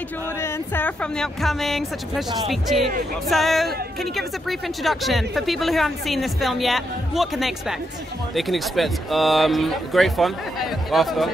Hi, Jordan. Sarah from The Upcoming. Such a pleasure to speak to you. So, can you give us a brief introduction for people who haven't seen this film yet? What can they expect? They can expect um, great fun, laughter,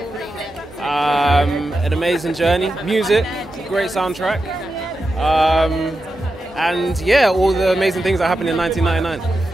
um, an amazing journey, music, great soundtrack, um, and yeah, all the amazing things that happened in 1999.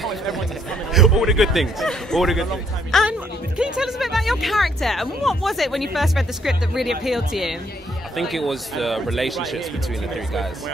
all the good things. All the good things. And can you tell us a bit about your character and what was it when you first read the script that really appealed to you? I think it was the relationships between the three guys.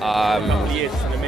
Um,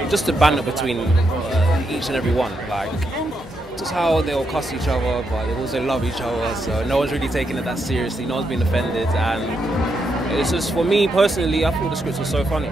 just the banter between uh, each and every one. Like, just how they all cuss each other, but they also love each other. So no one's really taking it that seriously. No one's being offended, and it's just for me personally. I thought the scripts were so funny.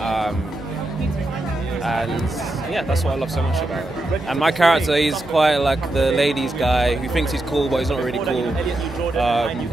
Um, and yeah, that's what I love so much about it. And my character, he's quite like the ladies guy who thinks he's cool, but he's not really cool. Um,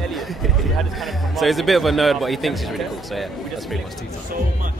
so he's a bit of a nerd, but he thinks he's really cool. So yeah, that's pretty much Tito.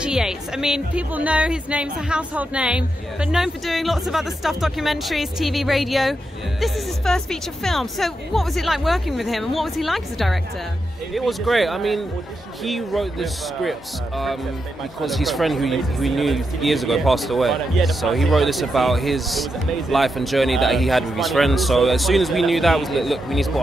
And Reggie Yates, I mean, people know his name's a household name, but known for doing lots of other stuff, documentaries, TV, radio. This is his first feature film. So what was it like working with him, and what was he like as a director? It was great. I mean, he wrote the scripts um, because his friend who who knew years ago passed away. So he wrote this about his life and journey that he had with his friends. So as soon as we knew that, was like, look, we need to put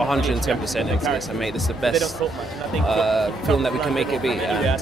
110% into this and make this the best uh, film that we can make it be. And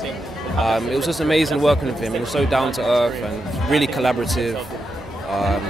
um, it was just amazing working with him. He was so down to earth and really collaborative. Um,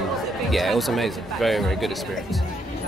yeah, it was amazing. Very, very good experience.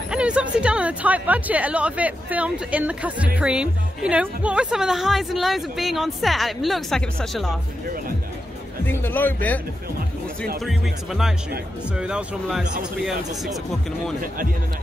And it was obviously done on a tight budget. A lot of it filmed in the custard cream. You know, what were some of the highs and lows of being on set? And it looks like it was such a laugh. I think the low bit was doing three weeks of a night shoot. So that was from like 6 p.m. to 6 o'clock in the morning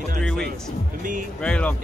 for three weeks. For me, very long.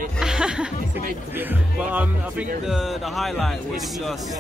but um, I think the, the highlight was just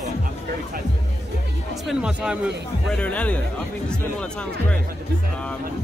spending my time with Reda and Elliot. I think spending all that time was great. Um,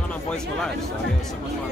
on our boys for life, so yeah, it was so much fun.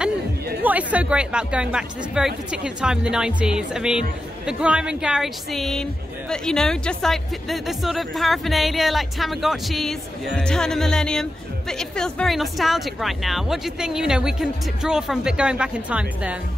And what is so great about going back to this very particular time in the 90s? I mean, the grime and garage scene, but you know, just like the, the sort of paraphernalia like Tamagotchis, Yeah, the turn yeah, of yeah. millennium. But it feels very nostalgic right now. What do you think, you know, we can t- draw from bit going back in time to then?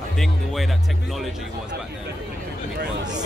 I think the way that technology was back then, because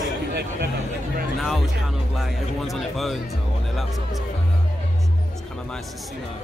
now it's kind of like everyone's on their phones or on their laptops and stuff like that. It's, it's kind of nice to see, you know,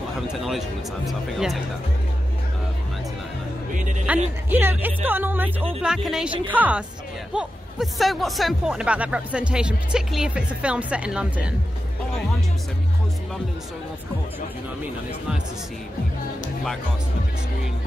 not having technology all the time. So I think I'll take that uh, And you know, it's got an almost all black and Asian cast. What was so what's so important about that representation, particularly if it's a film set in London? Oh, 100%. Because London's so multicultural, you know what I mean? And it's nice to see people like us on the big screen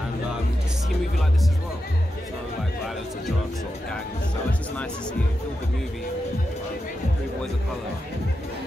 and um, just see a movie like this as well. So, like violence or drugs or gangs. So, it's just nice to see a feel good movie, um, three boys of colour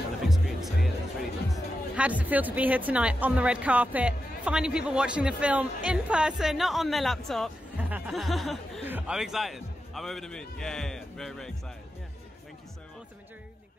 on the big screen. So, yeah, it's really nice. How does it feel to be here tonight on the red carpet, finding people watching the film in person, not on their laptop? I'm excited. I'm over the moon. Yeah, yeah, yeah. Very, very excited. Yeah. Thank you so much. Awesome. Enjoy your evening.